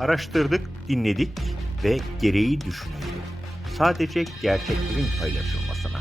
Araştırdık, dinledik ve gereği düşünüldü. Sadece gerçeklerin paylaşılmasına.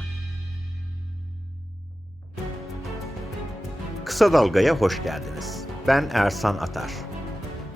Kısa Dalga'ya hoş geldiniz. Ben Ersan Atar.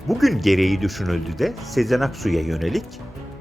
Bugün gereği düşünüldü de Sezen Aksu'ya yönelik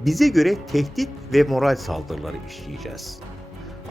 bize göre tehdit ve moral saldırıları işleyeceğiz.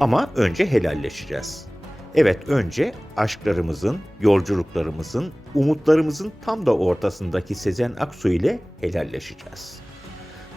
Ama önce helalleşeceğiz. Evet önce aşklarımızın, yolculuklarımızın, umutlarımızın tam da ortasındaki Sezen Aksu ile helalleşeceğiz.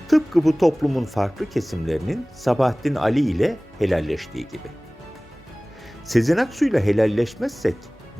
Tıpkı bu toplumun farklı kesimlerinin Sabahattin Ali ile helalleştiği gibi. Sezen Aksu ile helalleşmezsek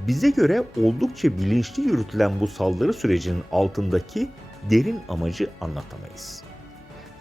bize göre oldukça bilinçli yürütülen bu saldırı sürecinin altındaki derin amacı anlatamayız.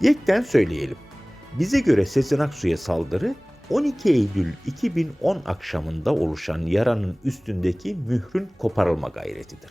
Yekten söyleyelim. Bize göre Sezen Aksu'ya saldırı 12 Eylül 2010 akşamında oluşan yaranın üstündeki mührün koparılma gayretidir.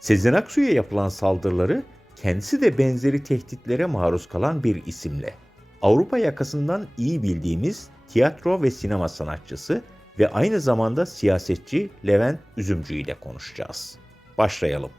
Sezen Aksu'ya yapılan saldırıları kendisi de benzeri tehditlere maruz kalan bir isimle Avrupa yakasından iyi bildiğimiz tiyatro ve sinema sanatçısı ve aynı zamanda siyasetçi Levent Üzümcü ile konuşacağız. Başlayalım.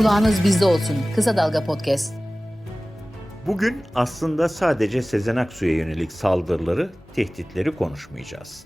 Kulağınız bizde olsun. Kısa Dalga Podcast. Bugün aslında sadece Sezen Aksu'ya yönelik saldırıları, tehditleri konuşmayacağız.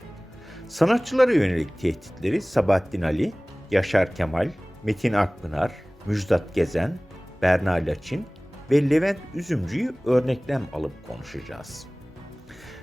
Sanatçılara yönelik tehditleri Sabahattin Ali, Yaşar Kemal, Metin Akpınar, Müjdat Gezen, Berna Laçin ve Levent Üzümcü'yü örneklem alıp konuşacağız.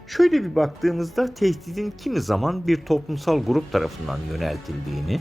Şöyle bir baktığımızda tehditin kimi zaman bir toplumsal grup tarafından yöneltildiğini,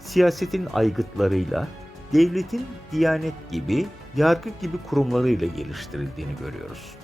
siyasetin aygıtlarıyla, devletin Diyanet gibi, yargı gibi kurumlarıyla geliştirildiğini görüyoruz.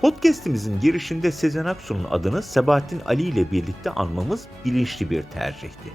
Podcast'imizin girişinde Sezen Aksu'nun adını Sebahattin Ali ile birlikte anmamız bilinçli bir tercihti.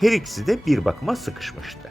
Her ikisi de bir bakıma sıkışmıştı.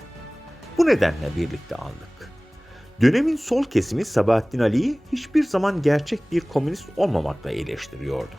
Bu nedenle birlikte andık. Dönemin sol kesimi Sabahattin Ali'yi hiçbir zaman gerçek bir komünist olmamakla eleştiriyordu.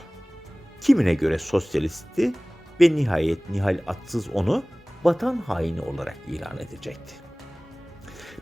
Kimine göre sosyalisti ve nihayet Nihal Atsız onu vatan haini olarak ilan edecekti.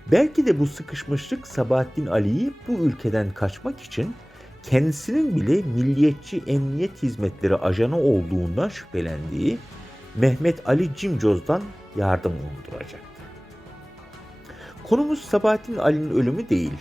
Belki de bu sıkışmışlık Sabahattin Ali'yi bu ülkeden kaçmak için kendisinin bile milliyetçi emniyet hizmetleri ajanı olduğundan şüphelendiği Mehmet Ali Cimcoz'dan yardım umduracaktı. Konumuz Sabahattin Ali'nin ölümü değil,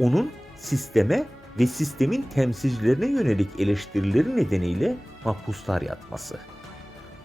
onun sisteme ve sistemin temsilcilerine yönelik eleştirileri nedeniyle mahpuslar yatması.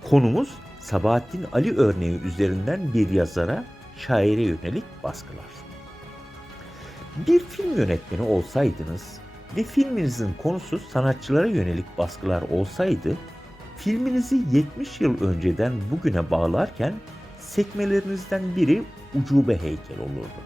Konumuz Sabahattin Ali örneği üzerinden bir yazara, şaire yönelik baskılar. Bir film yönetmeni olsaydınız ve filminizin konusu sanatçılara yönelik baskılar olsaydı, filminizi 70 yıl önceden bugüne bağlarken sekmelerinizden biri ucube heykel olurdu.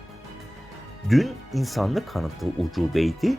Dün insanlık kanıtı ucubeydi,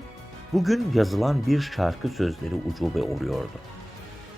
bugün yazılan bir şarkı sözleri ucube oluyordu.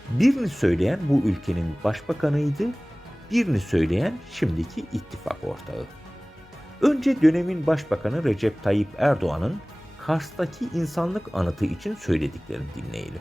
Birini söyleyen bu ülkenin başbakanıydı, birini söyleyen şimdiki ittifak ortağı. Önce dönemin başbakanı Recep Tayyip Erdoğan'ın Kars'taki insanlık anıtı için söylediklerini dinleyelim.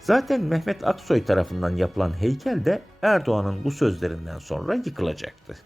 Zaten Mehmet Aksoy tarafından yapılan heykel de Erdoğan'ın bu sözlerinden sonra yıkılacaktı.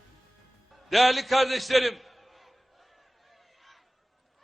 Değerli kardeşlerim,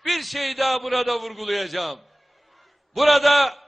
bir şey daha burada vurgulayacağım. Burada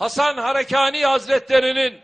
Hasan Harekani Hazretleri'nin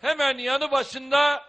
hemen yanı başında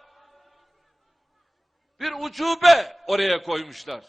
bir ucube oraya koymuşlar.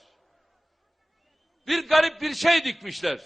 Bir garip bir şey dikmişler.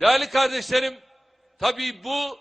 Değerli kardeşlerim, tabii bu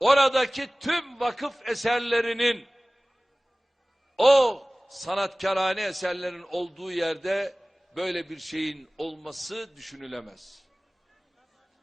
oradaki tüm vakıf eserlerinin o sanatkarane eserlerin olduğu yerde böyle bir şeyin olması düşünülemez.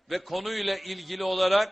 Ve konuyla ilgili olarak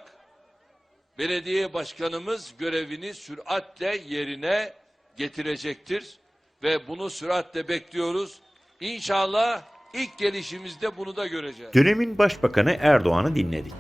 belediye başkanımız görevini süratle yerine getirecektir. Ve bunu süratle bekliyoruz. İnşallah ilk gelişimizde bunu da göreceğiz. Dönemin Başbakanı Erdoğan'ı dinledik.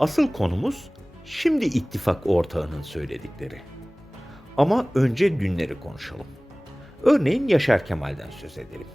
Asıl konumuz şimdi ittifak ortağının söyledikleri. Ama önce dünleri konuşalım. Örneğin Yaşar Kemal'den söz edelim.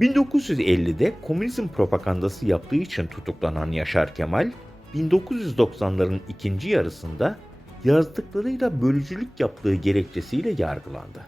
1950'de komünizm propagandası yaptığı için tutuklanan Yaşar Kemal, 1990'ların ikinci yarısında yazdıklarıyla bölücülük yaptığı gerekçesiyle yargılandı.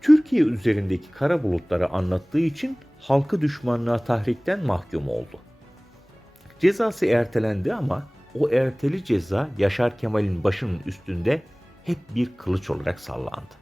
Türkiye üzerindeki kara bulutları anlattığı için halkı düşmanlığa tahrikten mahkum oldu. Cezası ertelendi ama o erteli ceza Yaşar Kemal'in başının üstünde hep bir kılıç olarak sallandı.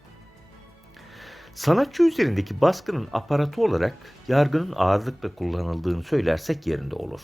Sanatçı üzerindeki baskının aparatı olarak yargının ağırlıkla kullanıldığını söylersek yerinde olur.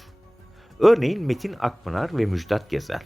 Örneğin Metin Akpınar ve Müjdat Gezen.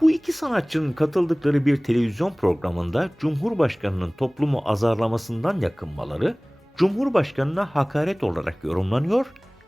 Bu iki sanatçının katıldıkları bir televizyon programında Cumhurbaşkanının toplumu azarlamasından yakınmaları Cumhurbaşkanına hakaret olarak yorumlanıyor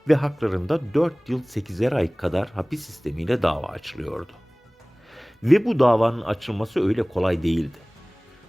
ve haklarında 4 yıl 8'er ay kadar hapis sistemiyle dava açılıyordu. Ve bu davanın açılması öyle kolay değildi.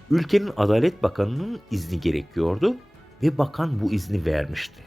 Ülkenin Adalet Bakanı'nın izni gerekiyordu ve bakan bu izni vermişti.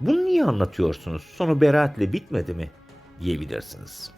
Bunu niye anlatıyorsunuz? Sonu beraatle bitmedi mi? diyebilirsiniz.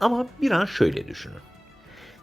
Ama bir an şöyle düşünün.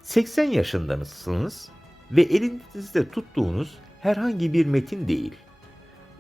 80 yaşındasınız ve elinizde tuttuğunuz herhangi bir metin değil.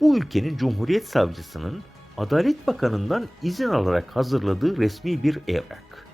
Bu ülkenin Cumhuriyet Savcısının Adalet Bakanı'ndan izin alarak hazırladığı resmi bir evrak.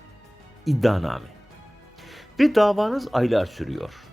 İddianame. Ve davanız aylar sürüyor.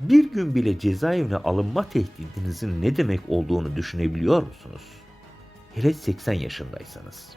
Bir gün bile cezaevine alınma tehdidinizin ne demek olduğunu düşünebiliyor musunuz? Hele 80 yaşındaysanız.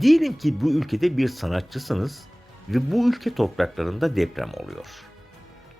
Diyelim ki bu ülkede bir sanatçısınız ve bu ülke topraklarında deprem oluyor.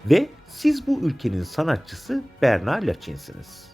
Ve siz bu ülkenin sanatçısı Berna Laçin'siniz.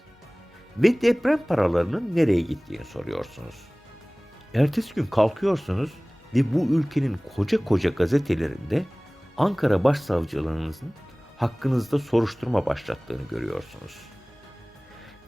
Ve deprem paralarının nereye gittiğini soruyorsunuz. Ertesi gün kalkıyorsunuz ve bu ülkenin koca koca gazetelerinde Ankara Başsavcılığınızın hakkınızda soruşturma başlattığını görüyorsunuz.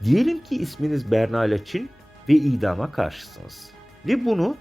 Diyelim ki isminiz Berna Laçin ve idama karşısınız. Ve bunu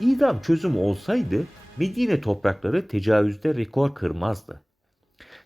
idam çözümü olsaydı Medine toprakları tecavüzde rekor kırmazdı.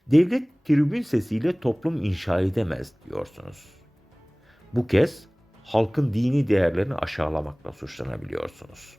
Devlet tribün sesiyle toplum inşa edemez diyorsunuz. Bu kez halkın dini değerlerini aşağılamakla suçlanabiliyorsunuz.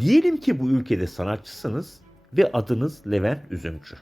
Diyelim ki bu ülkede sanatçısınız ve adınız Levent Üzümcü.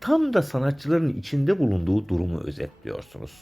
Tam da sanatçıların içinde bulunduğu durumu özetliyorsunuz.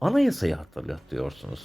Anayasayı hatırlatıyorsunuz.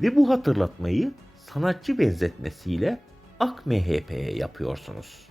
Ve bu hatırlatmayı sanatçı benzetmesiyle Ak MHP'ye yapıyorsunuz.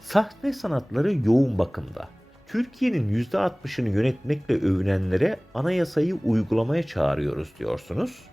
Sahne sanatları yoğun bakımda. Türkiye'nin %60'ını yönetmekle övünenlere anayasayı uygulamaya çağırıyoruz diyorsunuz.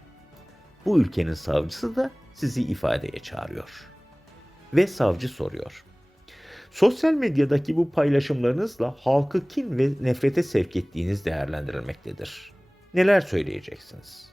Bu ülkenin savcısı da sizi ifadeye çağırıyor. Ve savcı soruyor. Sosyal medyadaki bu paylaşımlarınızla halkı kin ve nefrete sevk ettiğiniz değerlendirilmektedir. Neler söyleyeceksiniz?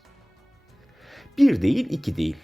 Bir değil, iki değil.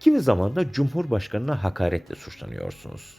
Kimi zaman da Cumhurbaşkanına hakaretle suçlanıyorsunuz.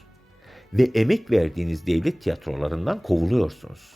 Ve emek verdiğiniz devlet tiyatrolarından kovuluyorsunuz.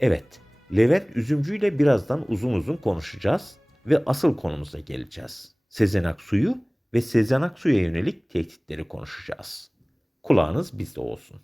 Evet, Levent Üzümcü ile birazdan uzun uzun konuşacağız ve asıl konumuza geleceğiz. Sezen Aksu'yu ve Sezen Aksu'ya yönelik tehditleri konuşacağız. Kulağınız bizde olsun.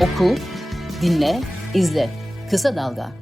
Oku, dinle, izle. Kısa Dalga.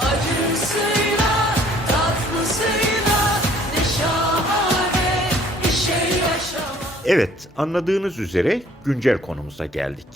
Acısıyla, tatlısıyla ne şahane bir şey yaşamak. Evet, anladığınız üzere güncel konumuza geldik.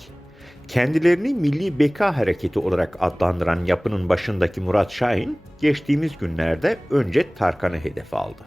Kendilerini Milli Beka Hareketi olarak adlandıran yapının başındaki Murat Şahin, geçtiğimiz günlerde önce Tarkan'ı hedef aldı.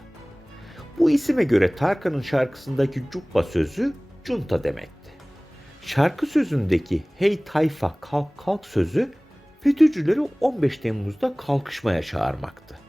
Bu isime göre Tarkan'ın şarkısındaki cubba sözü junta demekti. Şarkı sözündeki hey tayfa kalk kalk sözü FETÖ'cüleri 15 Temmuz'da kalkışmaya çağırmaktı.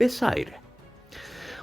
Vesaire.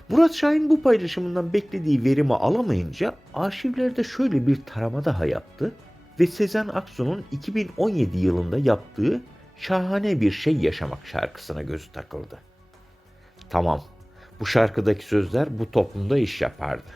Murat Şahin bu paylaşımından beklediği verimi alamayınca arşivlerde şöyle bir tarama daha yaptı ve Sezen Aksu'nun 2017 yılında yaptığı Şahane Bir Şey Yaşamak şarkısına gözü takıldı. Tamam, bu şarkıdaki sözler bu toplumda iş yapardı.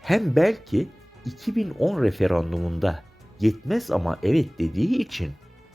Hem belki 2010 referandumunda yetmez ama evet dediği için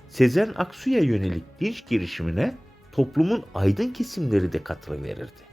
Sezen Aksu'ya yönelik dinç girişimine toplumun aydın kesimleri de katılıverirdi.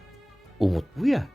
Umut bu ya.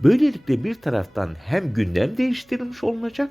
Böylelikle bir taraftan hem gündem değiştirilmiş olunacak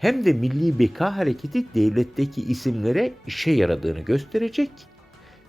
hem de Milli Beka Hareketi devletteki isimlere işe yaradığını gösterecek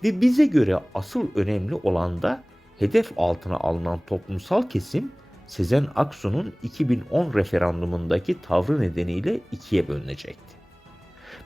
ve bize göre asıl önemli olan da hedef altına alınan toplumsal kesim Sezen Aksu'nun 2010 referandumundaki tavrı nedeniyle ikiye bölünecekti.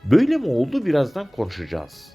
Böyle mi oldu birazdan konuşacağız.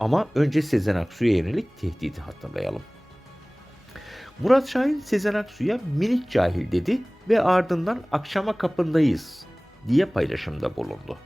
Ama önce Sezen Aksu'ya yönelik tehdidi hatırlayalım. Murat Şahin Sezen Aksu'ya minik cahil dedi ve ardından akşama kapındayız diye paylaşımda bulundu.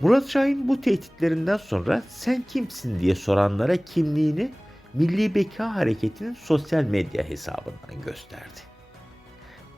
Murat Şahin bu tehditlerinden sonra sen kimsin diye soranlara kimliğini Milli Beka Hareketi'nin sosyal medya hesabından gösterdi.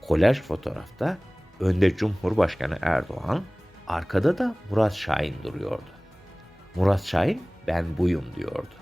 Kolaj fotoğrafta önde Cumhurbaşkanı Erdoğan, arkada da Murat Şahin duruyordu. Murat Şahin ben buyum diyordu.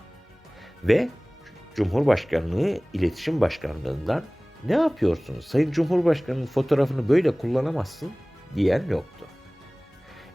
Ve Cumhurbaşkanlığı İletişim Başkanlığından ne yapıyorsun Sayın Cumhurbaşkanı'nın fotoğrafını böyle kullanamazsın diyen yoktu.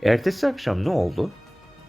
Ertesi akşam ne oldu?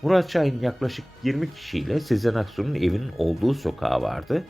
Murat Şahin yaklaşık 20 kişiyle Sezen Aksu'nun evinin olduğu sokağa vardı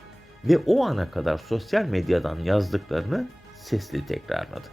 ve o ana kadar sosyal medyadan yazdıklarını sesli tekrarladı.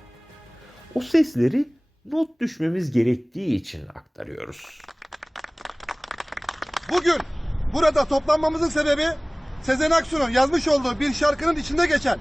O sesleri not düşmemiz gerektiği için aktarıyoruz. Bugün burada toplanmamızın sebebi Sezen Aksu'nun yazmış olduğu bir şarkının içinde geçen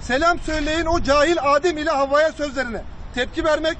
Selam söyleyin o cahil Adem ile Havva'ya sözlerine tepki vermek,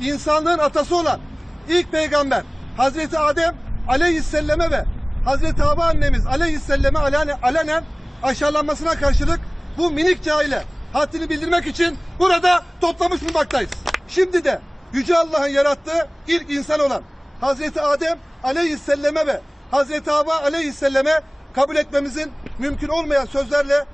insanlığın atası olan ilk peygamber Hazreti Adem aleyhisselame ve Hazreti Havva annemiz aleyhisselame alene- alenen aşağılanmasına karşılık bu minik cahile haddini bildirmek için burada toplamış bulunmaktayız. Şimdi de Yüce Allah'ın yarattığı ilk insan olan Hazreti Adem aleyhisselame ve Hazreti Havva aleyhisselame kabul etmemizin mümkün olmayan sözlerle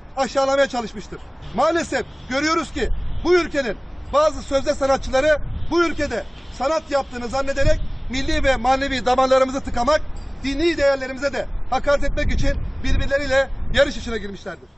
aşağılamaya çalışmıştır. Maalesef görüyoruz ki bu ülkenin bazı sözde sanatçıları bu ülkede sanat yaptığını zannederek milli ve manevi damarlarımızı tıkamak, dini değerlerimize de hakaret etmek için birbirleriyle yarış içine girmişlerdir.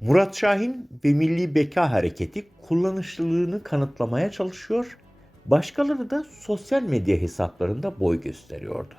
Murat Şahin ve Milli Beka Hareketi kullanışlılığını kanıtlamaya çalışıyor, başkaları da sosyal medya hesaplarında boy gösteriyordu.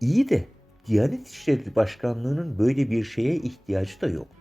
İyi de Diyanet İşleri Başkanlığı'nın böyle bir şeye ihtiyacı da yoktu.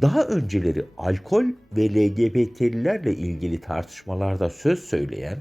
Daha önceleri alkol ve LGBT'lilerle ilgili tartışmalarda söz söyleyen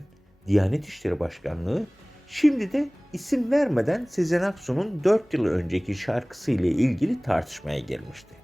Diyanet İşleri Başkanlığı şimdi de isim vermeden Sezen Aksu'nun 4 yıl önceki şarkısıyla ilgili tartışmaya girmişti.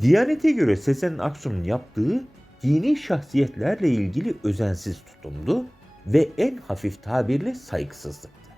Diyanete göre Sezen Aksu'nun yaptığı dini şahsiyetlerle ilgili özensiz tutumdu ve en hafif tabirle saygısızlıktı.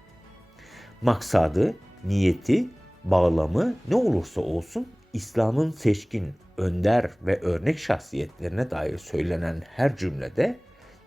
Maksadı, niyeti, bağlamı ne olursa olsun İslam'ın seçkin, önder ve örnek şahsiyetlerine dair söylenen her cümlede,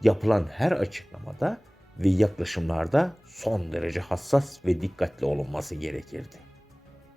yapılan her açıklamada ve yaklaşımlarda son derece hassas ve dikkatli olunması gerekirdi.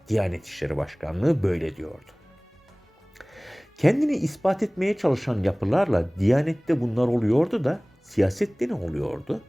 Diyanet İşleri Başkanlığı böyle diyordu. Kendini ispat etmeye çalışan yapılarla Diyanet'te bunlar oluyordu da siyasette ne oluyordu?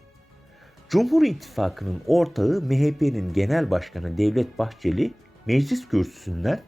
Cumhur İttifakı'nın ortağı MHP'nin Genel Başkanı Devlet Bahçeli meclis kürsüsünden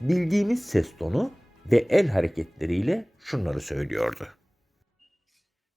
bildiğimiz ses tonu ve el hareketleriyle şunları söylüyordu.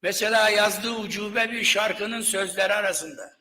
Mesela yazdığı ucube bir şarkının sözleri arasında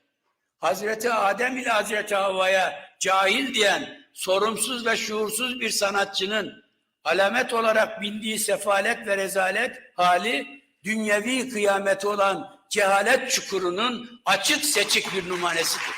Hazreti Adem ile Hazreti Havva'ya cahil diyen sorumsuz ve şuursuz bir sanatçının alamet olarak bildiği sefalet ve rezalet hali dünyevi kıyameti olan cehalet çukurunun açık seçik bir numanesidir.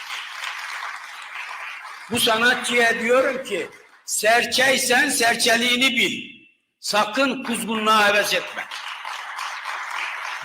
Bu sanatçıya diyorum ki serçeysen serçeliğini bil. Sakın kuzgunluğa heves etme.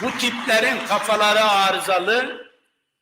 Bu tiplerin kafaları arızalı,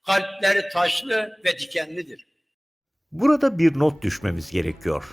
kalpleri taşlı ve dikenlidir. Burada bir not düşmemiz gerekiyor.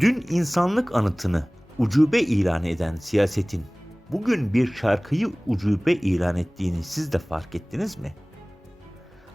Dün insanlık anıtını ucube ilan eden siyasetin bugün bir şarkıyı ucube ilan ettiğini siz de fark ettiniz mi?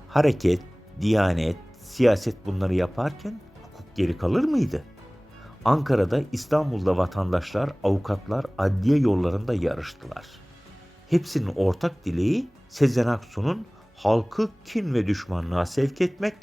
Hareket, diyanet, siyaset bunları yaparken hukuk geri kalır mıydı? Ankara'da İstanbul'da vatandaşlar, avukatlar adliye yollarında yarıştılar. Hepsinin ortak dileği Sezen Aksu'nun halkı kin ve düşmanlığa sevk etmek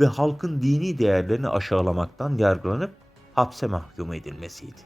ve halkın dini değerlerini aşağılamaktan yargılanıp hapse mahkum edilmesiydi.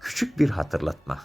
Küçük bir hatırlatma.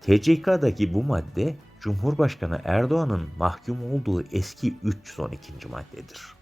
TCK'daki bu madde Cumhurbaşkanı Erdoğan'ın mahkum olduğu eski 312. maddedir.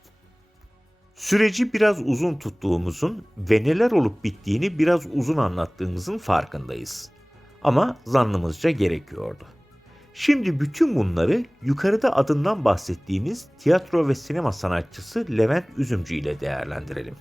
Süreci biraz uzun tuttuğumuzun ve neler olup bittiğini biraz uzun anlattığımızın farkındayız. Ama zannımızca gerekiyordu. Şimdi bütün bunları yukarıda adından bahsettiğimiz tiyatro ve sinema sanatçısı Levent Üzümcü ile değerlendirelim.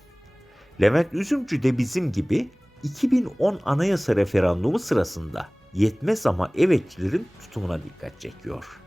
Levent Üzümcü de bizim gibi 2010 anayasa referandumu sırasında yetmez ama evetçilerin tutumuna dikkat çekiyor.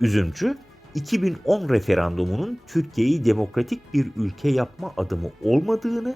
Üzümcü, 2010 referandumunun Türkiye'yi demokratik bir ülke yapma adımı olmadığını,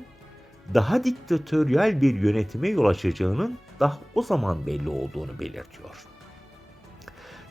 daha diktatöryel bir yönetime yol açacağının daha o zaman belli olduğunu belirtiyor.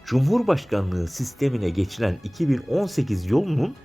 Cumhurbaşkanlığı sistemine geçilen 2018 yolunun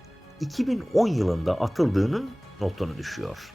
2010 yılında atıldığının notunu düşüyor.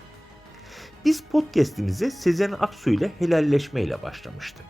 Biz podcast'imize Sezen Aksu ile helalleşme ile başlamıştık.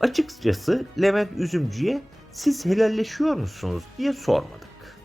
Açıkçası Levent Üzümcü'ye siz helalleşiyor musunuz diye sormadık.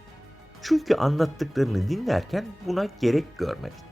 Çünkü anlattıklarını dinlerken buna gerek görmedik.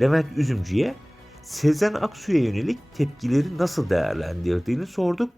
Levent Üzümcü'ye Sezen Aksu'ya yönelik tepkileri nasıl değerlendirdiğini sorduk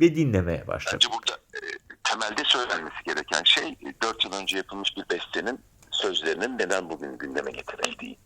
ve dinlemeye başladık. Bence burada e, temelde söylenmesi gereken şey 4 yıl önce yapılmış bir bestenin sözlerinin neden bugün gündeme getirildiği.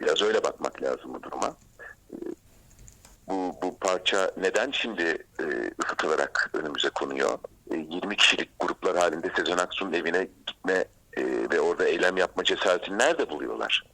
Biraz öyle bakmak lazım bu duruma. E, Bu, bu parça neden şimdi e, ısıtılarak önümüze konuyor? E, 20 kişilik gruplar halinde Sezen Aksu'nun evine gitme e, ve orada eylem yapma cesaretini nerede buluyorlar?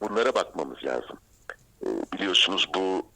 Bunlara bakmamız lazım. E, biliyorsunuz bu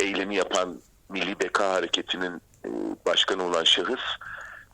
e, eylemi yapan Milli Beka Hareketi'nin e, başkanı olan şahıs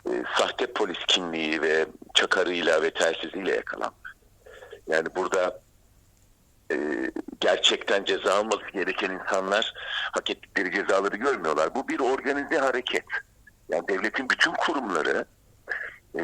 e, sahte polis kimliği ve çakarıyla ve telsiziyle yakalandı. Yani burada e, gerçekten ceza alması gereken insanlar hak ettikleri cezaları görmüyorlar. Bu bir organize hareket. Yani devletin bütün kurumları e,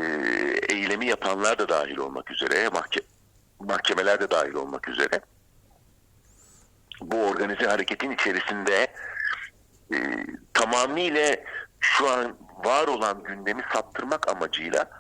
eylemi yapanlar da dahil olmak üzere mahke mahkemeler de dahil olmak üzere bu organize hareketin içerisinde e, tamamıyla şu an var olan gündemi saptırmak amacıyla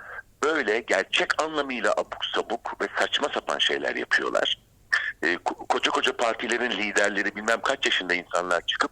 böyle gerçek anlamıyla abuk sabuk ve saçma sapan şeyler yapıyorlar. E, ko- koca koca partilerin liderleri bilmem kaç yaşında insanlar çıkıp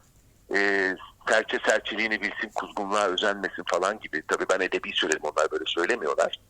e, serçe serçeliğini bilsin, kuzgunluğa özenmesin falan gibi. Tabii ben edebi söyledim onlar böyle söylemiyorlar.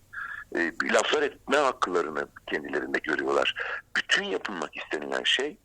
E, laflar etme haklarını kendilerinde görüyorlar. Bütün yapılmak istenilen şey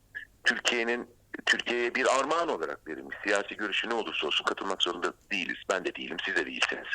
Türkiye'nin Türkiye'ye bir armağan olarak verilmiş. Siyasi görüşü ne olursa olsun katılmak zorunda değiliz. Ben de değilim, siz de değilsiniz.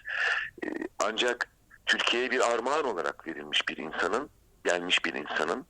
Ee, ancak Türkiye'ye bir armağan olarak verilmiş bir insanın, gelmiş bir insanın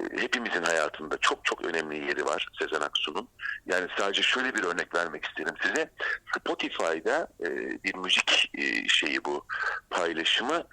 e, hepimizin hayatında çok çok önemli yeri var Sezen Aksu'nun. Yani sadece şöyle bir örnek vermek isterim size. Spotify'da e, bir müzik e, şeyi bu paylaşımı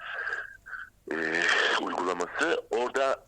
uygulaması. Orada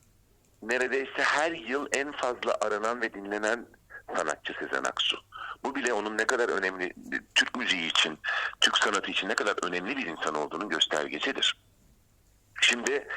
neredeyse her yıl en fazla aranan ve dinlenen sanatçı Sezen Aksu. Bu bile onun ne kadar önemli, Türk müziği için, Türk sanatı için ne kadar önemli bir insan olduğunun göstergesidir. Şimdi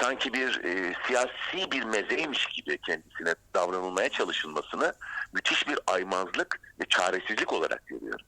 sanki bir e, siyasi bir mezeymiş gibi kendisine davranılmaya çalışılmasını müthiş bir aymazlık ve çaresizlik olarak görüyorum.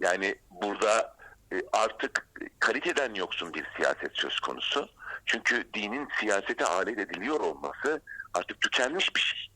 Yani burada e, artık kaliteden yoksun bir siyaset söz konusu. Çünkü dinin siyasete alet ediliyor olması artık tükenmiş bir şey.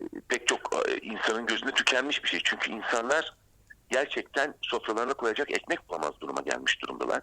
E, Pek çok e, insanın gözünde tükenmiş bir şey. Çünkü insanlar gerçekten sofralarına koyacak ekmek bulamaz duruma gelmiş durumdalar.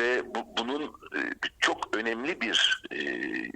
Ve bu, bunun e, çok önemli bir e,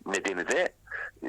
nedeni de e,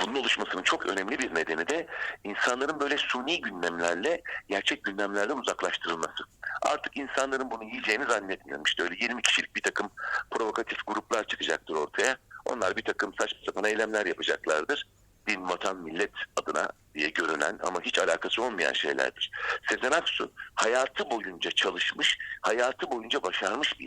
bunun oluşmasının çok önemli bir nedeni de insanların böyle suni gündemlerle gerçek gündemlerden uzaklaştırılması. Artık insanların bunu yiyeceğini zannetmiyorum. İşte öyle 20 kişilik bir takım provokatif gruplar çıkacaktır ortaya. Onlar bir takım saçma sapan eylemler yapacaklardır. Din, vatan, millet adına diye görünen ama hiç alakası olmayan şeylerdir. Sezen Aksu hayatı boyunca çalışmış, hayatı boyunca başarmış bir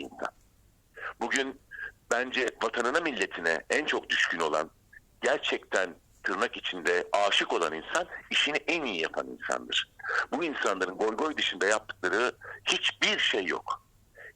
insan. Bugün bence vatanına milletine en çok düşkün olan, gerçekten tırnak içinde aşık olan insan işini en iyi yapan insandır. Bu insanların goy goy dışında yaptıkları hiçbir şey yok.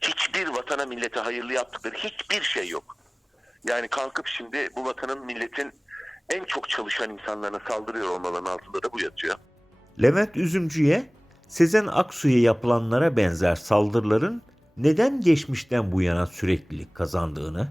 Hiçbir vatana millete hayırlı yaptıkları hiçbir şey yok. Yani kalkıp şimdi bu vatanın milletin en çok çalışan insanlarına saldırıyor olmalarının altında da bu yatıyor. Levent Üzümcü'ye Sezen Aksu'ya yapılanlara benzer saldırıların neden geçmişten bu yana süreklilik kazandığını,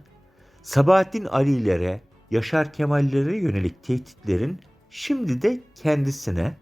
Sabahattin Ali'lere, Yaşar Kemal'lere yönelik tehditlerin şimdi de kendisine,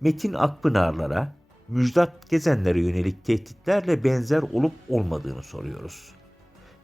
Metin Akpınar'lara, Müjdat Gezenlere yönelik tehditlerle benzer olup olmadığını soruyoruz.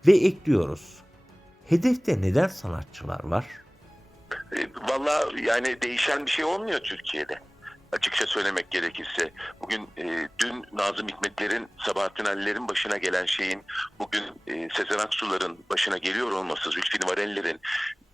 Ve ekliyoruz. Hedefte neden sanatçılar var? Valla yani değişen bir şey olmuyor Türkiye'de. Açıkça söylemek gerekirse. Bugün e, dün Nazım Hikmetler'in, Sabahattin Ali'lerin başına gelen şeyin bugün e, Sezen Aksu'ların başına geliyor olması, Zülfü Livaneli'lerin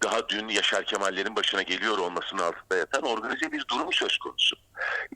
daha dün Yaşar Kemal'lerin başına geliyor olmasının altında yatan organize bir durum söz konusu.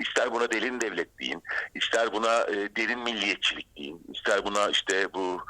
İster buna derin devlet deyin, ister buna e, derin milliyetçilik deyin, ister buna işte bu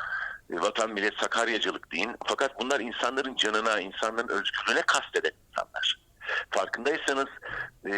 vatan millet sakaryacılık deyin. Fakat bunlar insanların canına, insanların özgürlüğüne kasteden insanlar. Farkındaysanız e,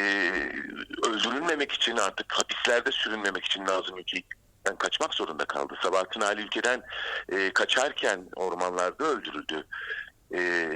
öldürülmemek için artık hapislerde sürünmemek için Nazım Hikmet'ten kaçmak zorunda kaldı. Sabahattin Ali ülkeden e, kaçarken ormanlarda öldürüldü. E,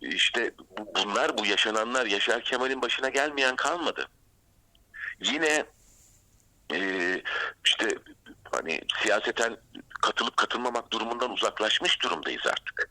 işte bu- bunlar bu yaşananlar Yaşar Kemal'in başına gelmeyen kalmadı. Yine e, işte hani siyaseten katılıp katılmamak durumundan uzaklaşmış durumdayız artık.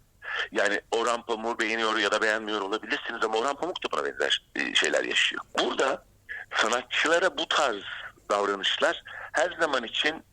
Yani Orhan Pamuk'u beğeniyor ya da beğenmiyor olabilirsiniz ama Orhan Pamuk da buna benzer e, şeyler yaşıyor. Burada sanatçılara bu tarz davranışlar her zaman için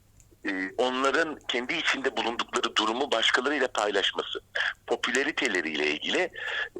e, onların kendi içinde bulundukları durumu başkalarıyla paylaşması, popülariteleriyle ilgili,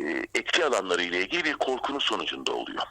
e, etki alanlarıyla ilgili bir korkunun sonucunda oluyor.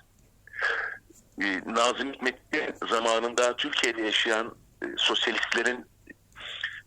Nazım Hikmet'in zamanında Türkiye'de yaşayan sosyalistlerin,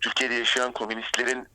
Türkiye'de yaşayan komünistlerin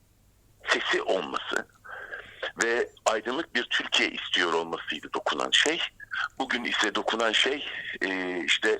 sesi olması ve aydınlık bir Türkiye istiyor olmasıydı dokunan şey. Bugün ise dokunan şey e, işte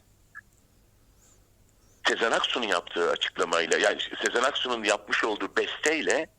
Sezen Aksu'nun yaptığı açıklamayla yani Sezen Aksu'nun yapmış olduğu besteyle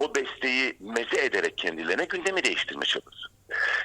o besteyi meze ederek kendilerine gündemi değiştirme çabası.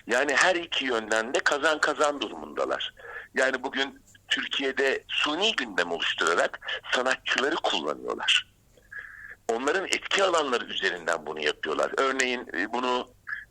Yani her iki yönden de kazan kazan durumundalar. Yani bugün Türkiye'de suni gündem oluşturarak sanatçıları kullanıyorlar. Onların etki alanları üzerinden bunu yapıyorlar. Örneğin e, bunu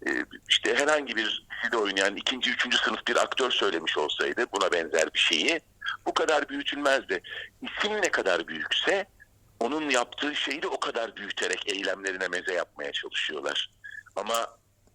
e, işte herhangi bir dizide oynayan ikinci, üçüncü sınıf bir aktör söylemiş olsaydı buna benzer bir şeyi bu kadar büyütülmezdi. İsim ne kadar büyükse onun yaptığı şeyi de o kadar büyüterek eylemlerine meze yapmaya çalışıyorlar. Ama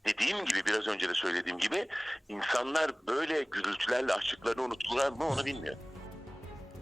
dediğim gibi biraz önce de söylediğim gibi insanlar böyle gürültülerle açlıklarını unuttular mı onu bilmiyorum.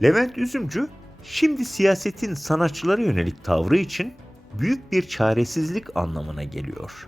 Levent Üzümcü şimdi siyasetin sanatçılara yönelik tavrı için büyük bir çaresizlik anlamına geliyor.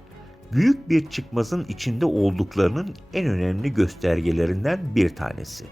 Büyük bir çıkmazın içinde olduklarının en önemli göstergelerinden bir tanesi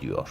diyor.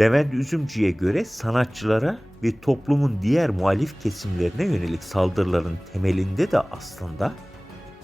Levent Üzümcü'ye göre sanatçılara ve toplumun diğer muhalif kesimlerine yönelik saldırıların temelinde de aslında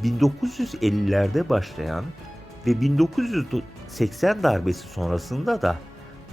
1950'lerde başlayan ve 1980 darbesi sonrasında da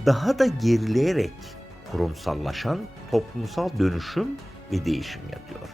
daha da gerileyerek kurumsallaşan toplumsal dönüşüm ve değişim yatıyor.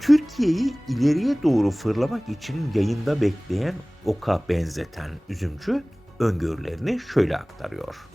Türkiye'yi ileriye doğru fırlamak için yayında bekleyen oka benzeten üzümcü öngörülerini şöyle aktarıyor.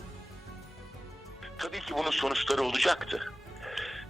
tabii ki bunun sonuçları olacaktı.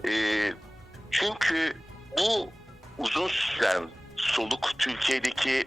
Ee, çünkü bu uzun süren soluk Türkiye'deki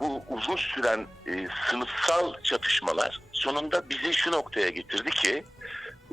bu uzun süren e, sınıfsal çatışmalar sonunda bizi şu noktaya getirdi ki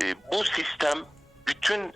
e, bu sistem bütün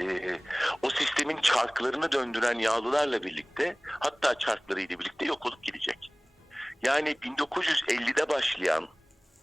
e, o sistemin çarklarını döndüren yağlılarla birlikte hatta çarklarıyla birlikte yok olup gidecek. Yani 1950'de başlayan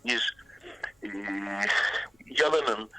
bir e, yalanın,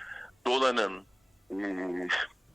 dolanın, e,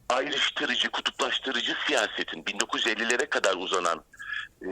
ayrıştırıcı, kutuplaştırıcı siyasetin 1950'lere kadar uzanan e,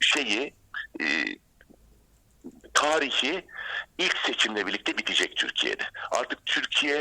şeyi e, tarihi ilk seçimle birlikte bitecek Türkiye'de. Artık Türkiye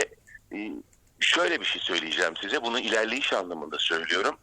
e, şöyle bir şey söyleyeceğim size. Bunu ilerleyiş anlamında söylüyorum.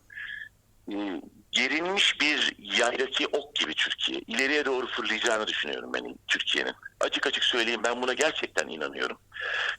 E, gerilmiş bir yaydaki ok gibi Türkiye. İleriye doğru fırlayacağını düşünüyorum ben Türkiye'nin. Açık açık söyleyeyim ben buna gerçekten inanıyorum.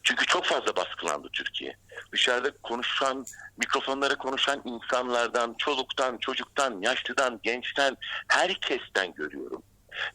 Çünkü çok fazla baskılandı Türkiye. Dışarıda konuşan, mikrofonlara konuşan insanlardan, çoluktan, çocuktan, yaşlıdan, gençten, herkesten görüyorum.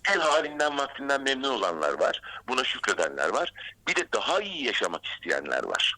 Bir halinden vaktinden memnun olanlar var. Buna şükredenler var. Bir de daha iyi yaşamak isteyenler var.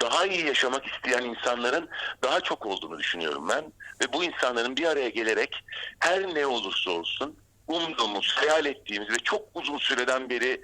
Daha iyi yaşamak isteyen insanların daha çok olduğunu düşünüyorum ben. Ve bu insanların bir araya gelerek her ne olursa olsun umduğumuz, hayal ettiğimiz ve çok uzun süreden beri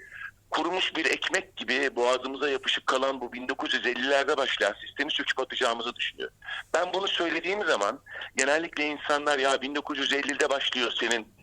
kurumuş bir ekmek gibi boğazımıza yapışıp kalan bu 1950'lerde başlayan sistemi söküp atacağımızı düşünüyorum. Ben bunu söylediğim zaman genellikle insanlar ya 1950'de başlıyor senin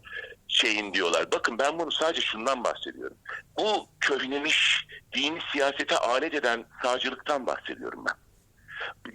şeyin diyorlar. Bakın ben bunu sadece şundan bahsediyorum. Bu köhnemiş dini siyasete alet eden sağcılıktan bahsediyorum ben.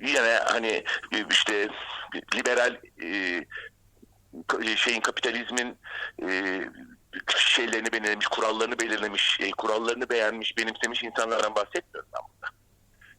Yine hani işte liberal e, şeyin kapitalizmin e, şeylerini belirlemiş, kurallarını belirlemiş, e, kurallarını beğenmiş, benimsemiş insanlardan bahsetmiyorum ben burada.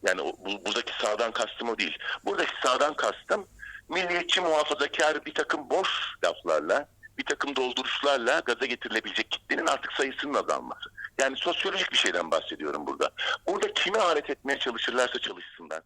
Yani bu, buradaki sağdan kastım o değil. Buradaki sağdan kastım milliyetçi muhafazakar bir takım boş laflarla, bir takım dolduruşlarla gaza getirilebilecek kitlenin artık sayısının azalması. Yani sosyolojik bir şeyden bahsediyorum burada. Burada kimi alet etmeye çalışırlarsa çalışsınlar.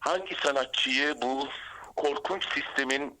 Hangi sanatçıyı bu korkunç sistemin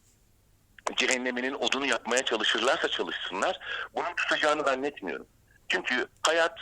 cehenneminin odunu yapmaya çalışırlarsa çalışsınlar bunun tutacağını zannetmiyorum. Çünkü hayat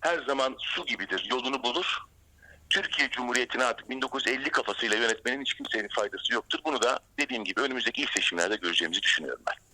her zaman su gibidir. Yolunu bulur. Türkiye Cumhuriyeti'ni artık 1950 kafasıyla yönetmenin hiç kimsenin faydası yoktur. Bunu da dediğim gibi önümüzdeki ilk seçimlerde göreceğimizi düşünüyorum ben.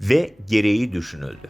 Ve gereği düşünüldü.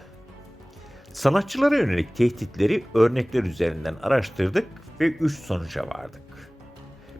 Sanatçılara yönelik tehditleri örnekler üzerinden araştırdık ve üç sonuca vardık.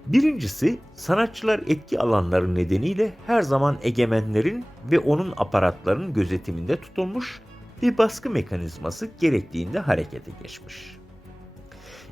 Birincisi, sanatçılar etki alanları nedeniyle her zaman egemenlerin ve onun aparatlarının gözetiminde tutulmuş ve baskı mekanizması gerektiğinde harekete geçmiş.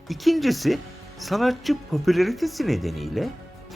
İkincisi, sanatçı popülaritesi nedeniyle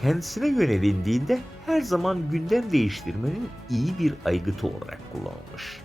kendisine yönelindiğinde her zaman gündem değiştirmenin iyi bir aygıtı olarak kullanılmış.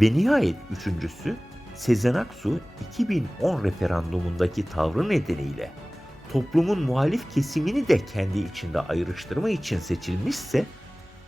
Ve nihayet üçüncüsü, Sezen Aksu 2010 referandumundaki tavrı nedeniyle toplumun muhalif kesimini de kendi içinde ayrıştırma için seçilmişse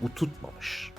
bu tutmamış.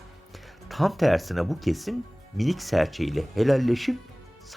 Tam tersine bu kesim minik serçeyle helalleşip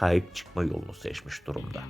sahip çıkma yolunu seçmiş durumda.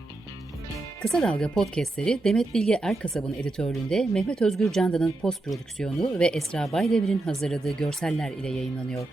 Kısa Dalga podcastleri Demet Bilge Erkasab'ın editörlüğünde Mehmet Özgür Candan'ın post prodüksiyonu ve Esra Baydemir'in hazırladığı görseller ile yayınlanıyor.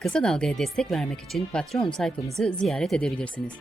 Kısa Dalga'ya destek vermek için Patreon sayfamızı ziyaret edebilirsiniz.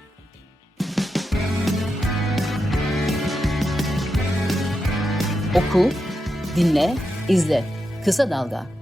Oku, dinle, izle. Kısa Dalga.